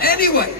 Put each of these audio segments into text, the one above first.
Anyway,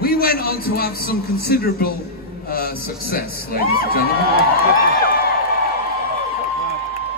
we went on to have some considerable uh, success, ladies and gentlemen.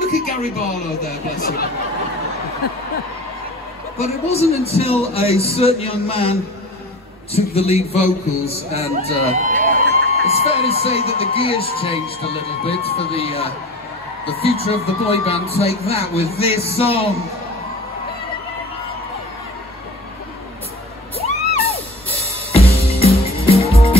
Look at Gary Barlow there, bless him. But it wasn't until a certain young man took the lead vocals and uh, it's fair to say that the gears changed a little bit for the, uh, the future of the boy band Take That with this song.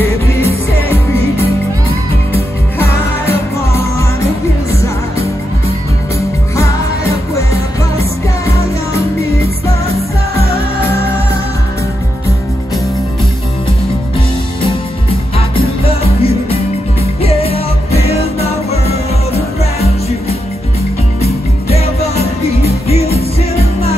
que